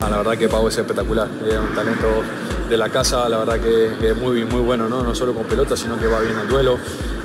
La verdad que Pau es espectacular, es un talento de la casa, la verdad que, es muy, muy bueno, ¿no? no solo con pelota, sino que va bien al duelo.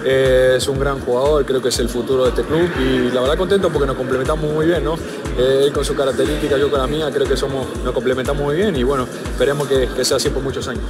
Eh, es un gran jugador, creo que es el futuro de este club y la verdad contento porque nos complementamos muy bien, ¿no? Eh, él con su característica, yo con la mía, creo que somos, nos complementamos muy bien y bueno, esperemos que, que sea así por muchos años.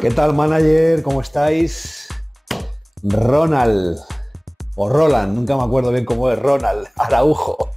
¿Qué tal, manager? ¿Cómo estáis? Ronald, o Roland, nunca me acuerdo bien cómo es, Ronald Araujo,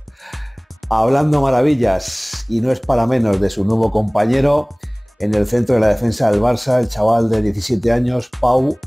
hablando maravillas, y no es para menos de su nuevo compañero en el centro de la defensa del Barça, el chaval de 17 años, Pau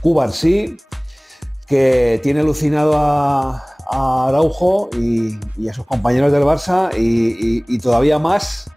Cubarsí, que tiene alucinado a, Araujo y, a sus compañeros del Barça y todavía más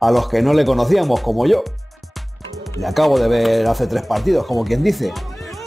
a los que no le conocíamos, como yo le acabo de ver hace tres partidos, como quien dice.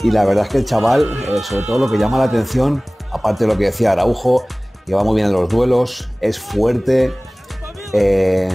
Y la verdad es que el chaval, eh, sobre todo lo que llama la atención, aparte de lo que decía Araujo, que va muy bien en los duelos, es fuerte, eh,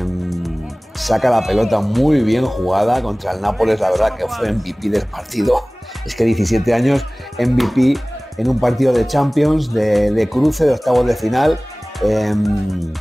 saca la pelota muy bien jugada contra el Nápoles, la verdad que fue MVP del partido. Es que 17 años, MVP en un partido de Champions, de, cruce, de octavos de final. Em,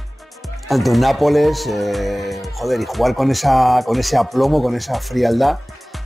ante un Nápoles, eh, joder, y jugar con, esa, con ese aplomo, con esa frialdad,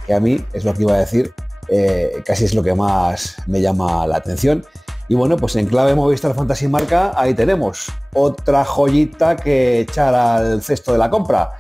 que a mí es lo que iba a decir, eh, casi es lo que más me llama la atención. Y bueno, pues en clave Movistar Fantasy Marca, ahí tenemos otra joyita que echar al cesto de la compra.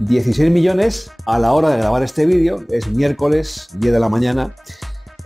16 millones a la hora de grabar este vídeo, es miércoles 10 de la mañana.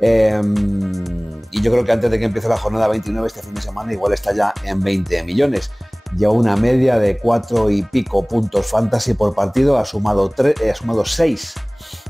Em, y yo creo que antes de que empiece la jornada 29 este fin de semana igual está ya en 20 millones ya una media de cuatro y pico puntos fantasy por partido, ha sumado, eh, ha sumado seis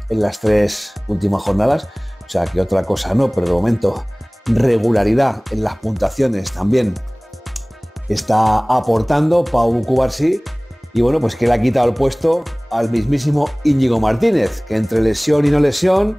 en las tres últimas jornadas, o sea que otra cosa no, pero de momento regularidad en las puntuaciones también está aportando Pau Cubarsi y bueno, pues que le ha quitado el puesto al mismísimo Íñigo Martínez, que entre lesión y no lesión,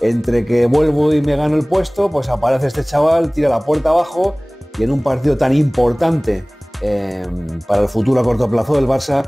entre que vuelvo y me gano el puesto, pues aparece este chaval, tira la puerta abajo y en un partido tan importante Em, para el futuro a corto plazo del Barça,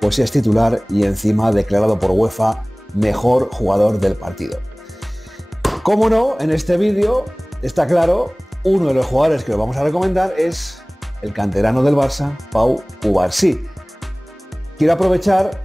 pues es titular y encima declarado por UEFA mejor jugador del partido. Como no, en este vídeo está claro, uno de los jugadores que os vamos a recomendar es el canterano del Barça, Pau Cubarsí. Quiero aprovechar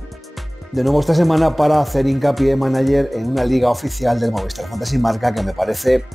de nuevo esta semana para hacer hincapié manager en una liga oficial del Movistar Fantasy Marca que me parece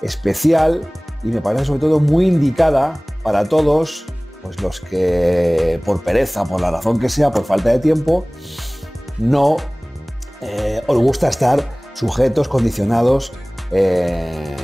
especial y me parece sobre todo muy indicada para todos pues los que por pereza, por la razón que sea, por falta de tiempo, no eh, os gusta estar sujetos, condicionados eh,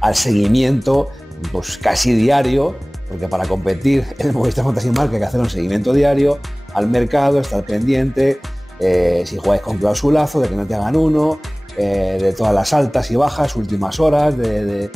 al seguimiento pues casi diario, porque para competir en el Movistar Fantasy Market hay que hacer un seguimiento diario al mercado, estar pendiente, eh, si jugáis con clausulazo, de que no te hagan uno, de todas las altas y bajas, últimas horas de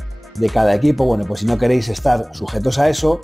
cada equipo. Bueno, pues si no queréis estar sujetos a eso,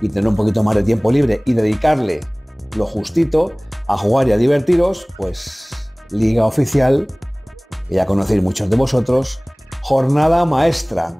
y tener un poquito más de tiempo libre y dedicarle lo justito a jugar y a divertiros, pues Liga Oficial, que ya conocéis muchos de vosotros, jornada maestra,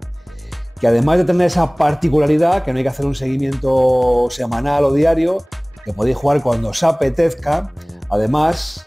que además de tener esa particularidad, que no hay que hacer un seguimiento semanal o diario, que podéis jugar cuando os apetezca, además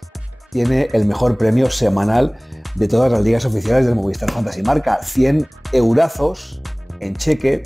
tiene el mejor premio semanal de todas las ligas oficiales del Movistar Fantasy Marca, 100 eurazos en cheque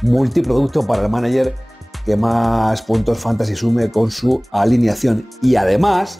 multiproducto para el manager que más puntos fantasy sume con su alineación. Y además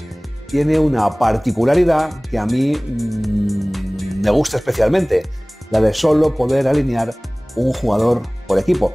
tiene una particularidad que a mí mm, me gusta especialmente, la de solo poder alinear un jugador por equipo.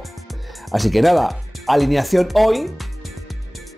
Así que nada, alineación hoy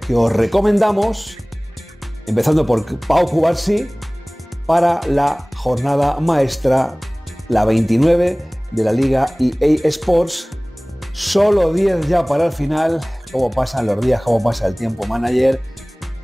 que os recomendamos, empezando por Pau Cubarsi, para la jornada maestra, la 29 de la Liga EA Sports Solo 10 ya para el final. Cómo pasan los días, cómo pasa el tiempo, manager.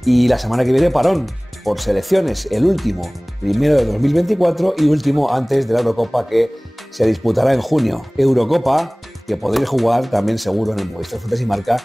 Y la semana que viene parón por selecciones, el último, primero de 2024 y último antes de la Eurocopa que se disputará en junio. Eurocopa que podréis jugar también seguro en el Movistar Fantasy Marca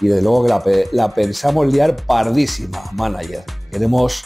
y desde luego que la, pensamos liar pardísima, manager. Queremos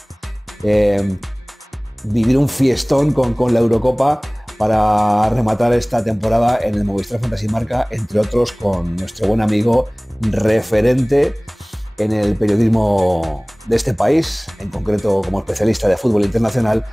eh, vivir un fiestón con, con la Eurocopa para rematar esta temporada en el Movistar Fantasy Marca, entre otros con nuestro buen amigo referente en el periodismo de este país, en concreto como especialista de fútbol internacional,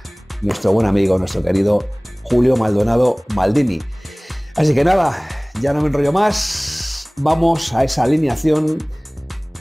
nuestro buen amigo, nuestro querido Julio Maldonado Maldini. Así que nada, ya no me enrollo más vamos a esa alineación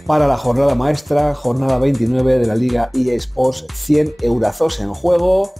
para la jornada maestra, jornada 29 de la Liga EA Sports, 100 eurazos en juego.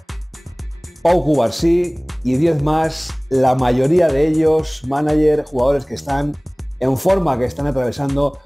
Pau Cubarsí y 10 más, la mayoría de ellos, manager, jugadores que están en forma, que están atravesando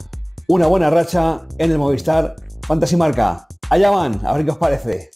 una buena racha en el Movistar Fantasy Marca. Allá van, a ver qué os parece.